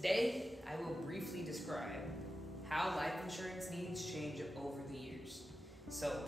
Today, I will briefly describe how life insurance needs change over the years. So,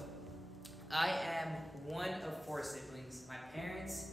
I am one of four siblings. My parents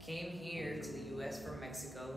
came here to the US from Mexico.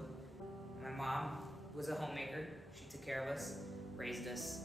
My mom was a homemaker. She took care of us, raised us.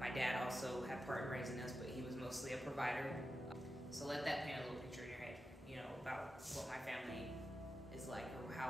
My dad also had part in raising us, but he was mostly a provider. So let that paint a little picture in your head, you know, about what my family is like or how.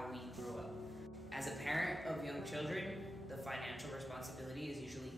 As a parent of young children, the financial responsibility is usually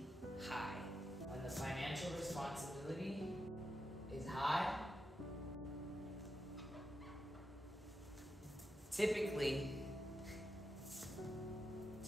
high. When the financial responsibility is high, typically,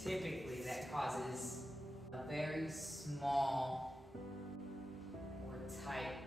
typically that causes a very small or tight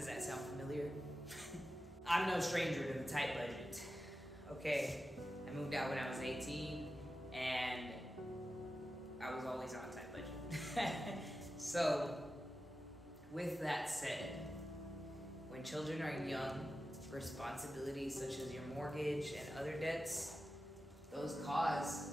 Does that sound familiar? I'm no stranger to the tight budget. Okay, I moved out when I was 18 and I was always on tight budget. so, with that said, when children are young, responsibilities such as your mortgage and other debts, those cause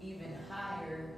even higher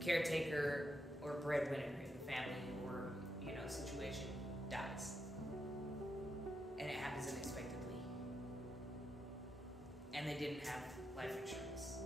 caretaker or breadwinner in the family or, you know, situation dies. And it happens unexpectedly. And they didn't have life insurance.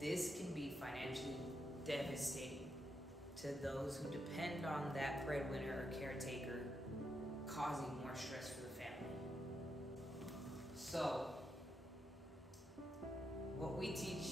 This can be financially devastating to those who depend on that breadwinner or caretaker, causing more stress for the family. So, what we teach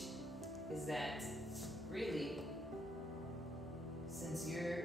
is that really, since your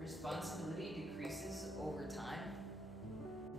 responsibility decreases over time,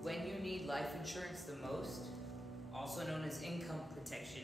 when you need life insurance the most, also known as income protection,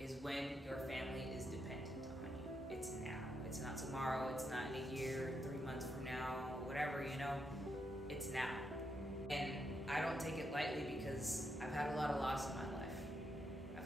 is when your family is dependent on you. It's now. It's not tomorrow, it's not in a year, three months from now, whatever, you know. It's now. And I don't take it lightly because I've had a lot of loss in my life.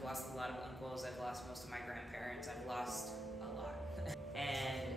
I've lost a lot of uncles, I've lost most of my grandparents, I've lost a lot. and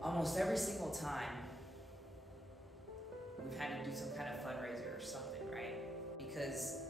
almost every single time we've had to do some kind of fundraiser or something, right? Because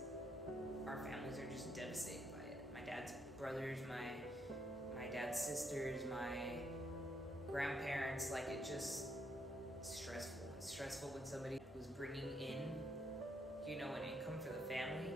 our families are just devastated by it. My dad's brothers, my my dad's sisters, my grandparents, like it just stressful. It's stressful when somebody who's bringing in, you know, an income for the family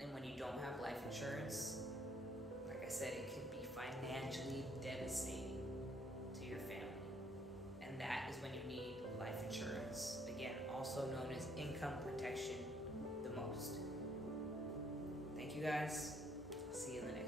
And when you don't have life insurance, like I said, it can be financially devastating to your family. And that is when you need life insurance. Again, also known as income protection the most. Thank you guys. See you in the next.